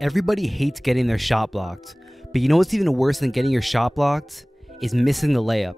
Everybody hates getting their shot blocked, but you know what's even worse than getting your shot blocked? Is missing the layup.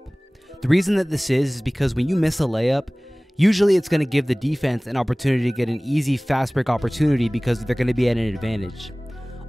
The reason that this is is because when you miss a layup, usually it's going to give the defense an opportunity to get an easy fast break opportunity because they're going to be at an advantage.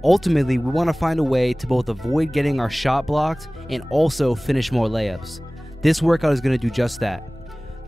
Ultimately, we want to find a way to both avoid getting our shot blocked and also finish more layups. This workout is going to do just that.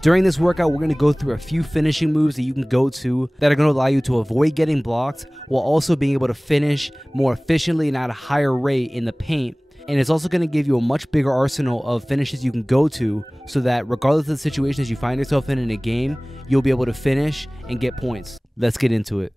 During this workout, we're going to go through a few finishing moves that you can go to that are going to allow you to avoid getting blocked while also being able to finish more efficiently and at a higher rate in the paint. And it's also going to give you a much bigger arsenal of finishes you can go to so that regardless of the situations you find yourself in in a game, you'll be able to finish and get points. Let's get into it.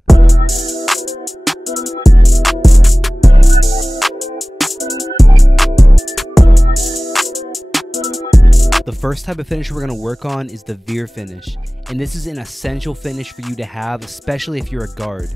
The first type of finish we're going to work on is the veer finish, and this is an essential finish for you to have, especially if you're a guard.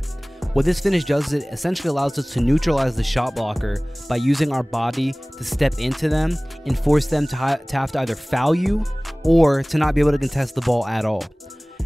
What this finish does is it essentially allows us to neutralize the shot blocker by using our body to step into them and force them to, ha to have to either foul you or to not be able to contest the ball at all.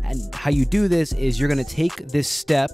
And how you do this is you're going to take this step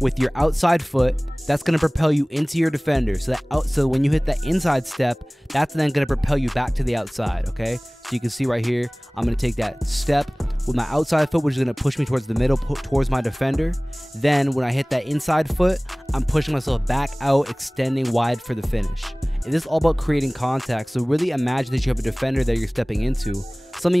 with your outside foot that's going to propel you into your defender. So that out so when you hit that inside step that's then going to propel you back to the outside okay? So you can see right here i'm going to take that step with my outside foot which is going to push me towards the middle towards my defender. Then when i hit that inside foot i'm pushing myself back out extending wide for the finish this is all about creating contact so really imagine that you have a defender that you're stepping into Something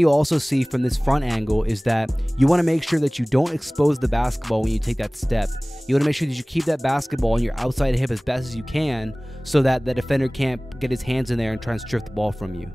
you also see from this front angle is that you want to make sure that you don't expose the basketball when you take that step. You want to make sure that you keep that basketball on your outside hip as best as you can so that the defender can't get his hands in there and try and strip the ball from you.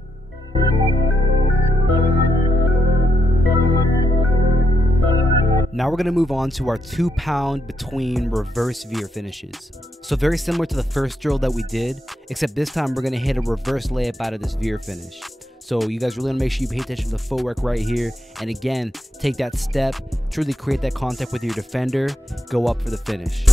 Now we're to move on to our two pound between reverse veer finishes. So very similar to the first drill that we did, except this time we're to hit a reverse layup out of this veer finish. So you guys really want to make sure you pay attention to the footwork right here. And again, take that step, truly create that contact with your defender, go up for the finish.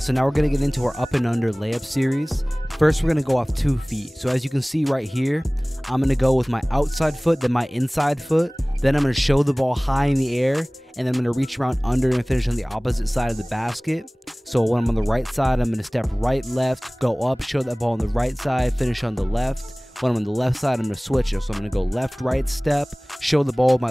So now we're to get into our up and under layup series. First, we're to go off two feet. So as you can see right here, I'm to go with my outside foot, then my inside foot. Then I'm to show the ball high in the air, and then I'm to reach around under and finish on the opposite side of the basket. So when I'm on the right side, I'm to step right, left, go up, show that ball on the right side, finish on the left. When I'm on the left side, I'm to switch it. So I'm to go left, right step, show the ball with my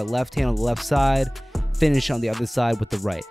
left hand on the left side, finish on the other side with the right.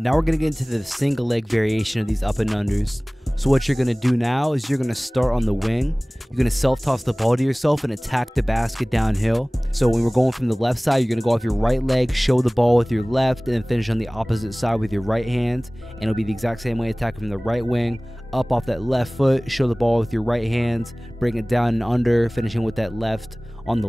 Now we're to get into the single leg variation of these up and unders. So what you're to do now is you're to start on the wing. You're going to self-toss the ball to yourself and attack the basket downhill. So when we're going from the left side, you're to go off your right leg, show the ball with your left, and then finish on the opposite side with your right hand. And it'll be the exact same way, attack from the right wing, up off that left foot, show the ball with your right hand, bring it down and under, finishing with that left on the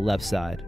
left side.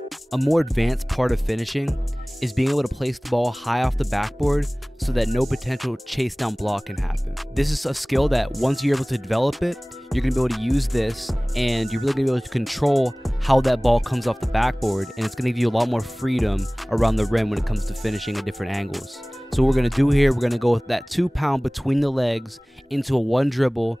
A more advanced part of finishing is being able to place the ball high off the backboard so that no potential chase down block can happen. This is a skill that once you're able to develop it, you're gonna be able to use this and you're really gonna be able to control how that ball comes off the backboard and it's gonna give you a lot more freedom around the rim when it comes to finishing at different angles. So what we're gonna do here, we're gonna go with that two pound between the legs into a one dribble,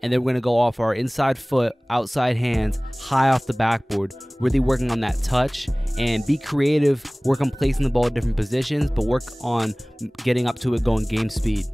and then we're gonna go off our inside foot, outside hands, high off the backboard, really working on that touch and be creative, work on placing the ball at different positions, but work on getting up to it going game speed.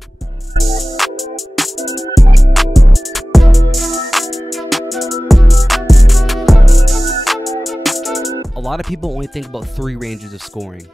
A lot of people only think about three ranges of scoring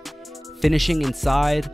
finishing inside,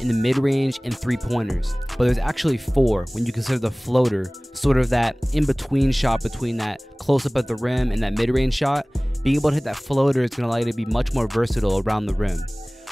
in the mid range, and three pointers. But there's actually four when you consider the floater, sort of that in between shot between that close up at the rim and that mid range shot. Being able to hit that floater is going to allow you to be much more versatile around the rim.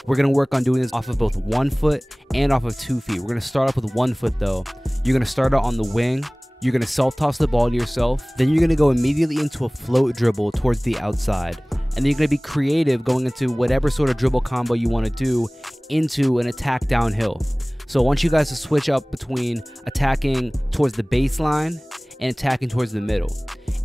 We're going to work on doing this off of both one foot and off of two feet. We're going to start off with one foot though. You're going to start out on the wing. You're going to self toss the ball to yourself. Then you're going to go immediately into a float dribble towards the outside and then you're going to be creative going into whatever sort of dribble combo you want to do into an attack downhill. So I want you guys to switch up between attacking towards the baseline and attacking towards the middle.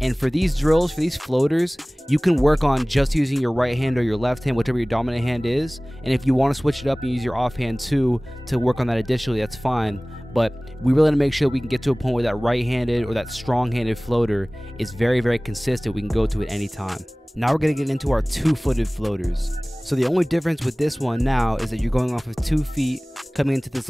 And for these drills, for these floaters, you can work on just using your right hand or your left hand, whichever your dominant hand is. And if you want to switch it up and use your offhand too to work on that additionally, that's fine. But we really want to make sure we can get to a point where that right-handed or that strong-handed floater is very, very consistent. We can go to it anytime. Now we're to get into our two-footed floaters. So the only difference with this one now is that you're going off of two feet coming into this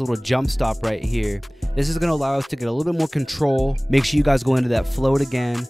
little jump stop right here. This is to allow us to get a little bit more control. Make sure you guys go into that float again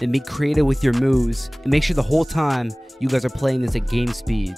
and be creative with your moves and make sure the whole time you guys are playing this at game speed.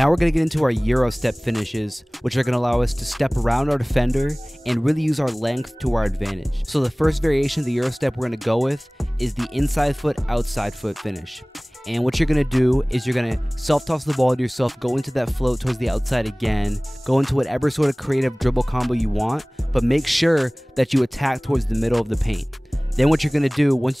Now we're going to get into our Euro step finishes, which are going to allow us to step around our defender and really use our length to our advantage. So the first variation of the Euro step we're going to go with is the inside foot, outside foot finish. And what you're gonna do is you're gonna self toss the ball to yourself, go into that float towards the outside again, go into whatever sort of creative dribble combo you want, but make sure that you attack towards the middle of the paint. Then what you're gonna do once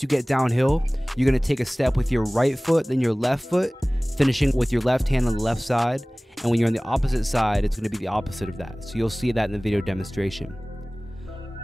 you get downhill, you're gonna take a step with your right foot, then your left foot, finishing with your left hand on the left side. And when you're on the opposite side, it's gonna be the opposite of that. So you'll see that in the video demonstration.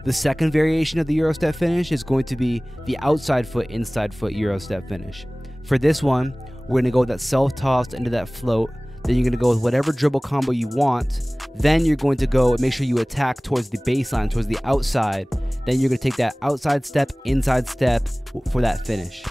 The second variation of the Euro step finish is going to be the outside foot, inside foot Euro step finish. For this one, we're gonna go with that self-toss into that float. Then you're gonna go with whatever dribble combo you want. Then you're going to go and make sure you attack towards the baseline, towards the outside. Then you're gonna take that outside step, inside step for that finish.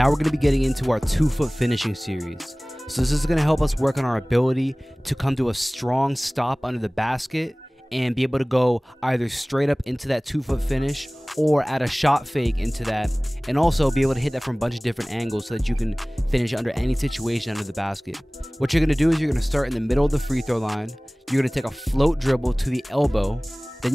Now we're going to be getting into our two foot finishing series. So this is going to help us work on our ability to come to a strong stop under the basket and be able to go either straight up into that two foot finish or add a shot fake into that and also be able to hit that from a bunch of different angles so that you can finish under any situation under the basket. What you're going to do is you're going to start in the middle of the free throw line. You're going to take a float dribble to the elbow. Then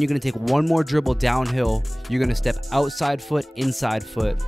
you're going to take one more dribble downhill. You're going to step outside foot, inside foot,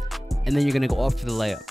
and then you're going to go up for the layup.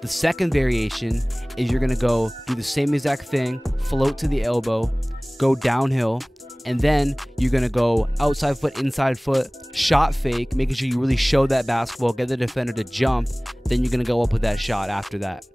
The second variation is you're gonna go do the same exact thing, float to the elbow, go downhill, and then you're gonna go outside foot, inside foot, shot fake, making sure you really show that basketball, get the defender to jump, then you're gonna go up with that shot after that.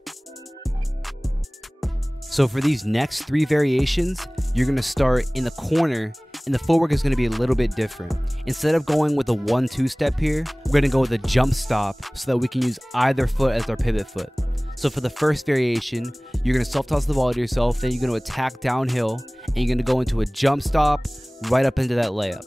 So for these next three variations, you're gonna start in the corner and the footwork is going to be a little bit different. Instead of going with a one two step here, we're going to go with a jump stop so that we can use either foot as our pivot foot. So for the first variation, you're going to self toss the ball to yourself, then you're going to attack downhill, and you're going to go into a jump stop right up into that layup.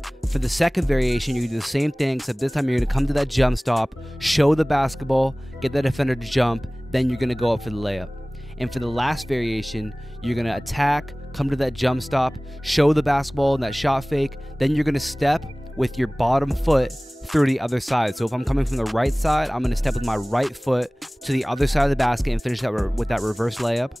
For the second variation, you're to do the same thing, except this time you're going to come to that jump stop, show the basketball, get the defender to jump, then you're going to go up for the layup. And for the last variation, you're going to attack, come to that jump stop, show the basketball and that shot fake. Then you're going to step with your bottom foot through the other side. So if I'm coming from the right side, I'm going to step with my right foot to the other side of the basket and finish that with that reverse layup.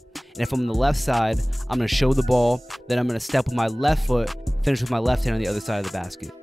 And if I'm on the left side, I'm going to show the ball. Then I'm going to step with my left foot, finish with my left hand on the other side of the basket.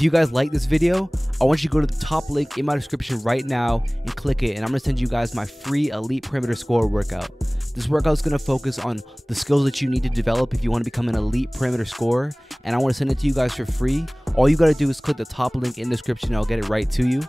If you guys like this video, I want you to go to the top link in my description right now and click it and I'm going to send you guys my free elite perimeter score workout. This workout is going to focus on the skills that you need to develop if you want to become an elite perimeter scorer and I want to send it to you guys for free. All you got to do is click the top link in the description and I'll get it right to you.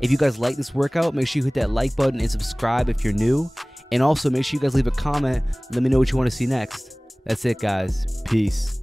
If you guys like this workout, make sure you hit that like button and subscribe if you're new. And also make sure you guys leave a comment. Let me know what you want to see next. That's it guys. Peace.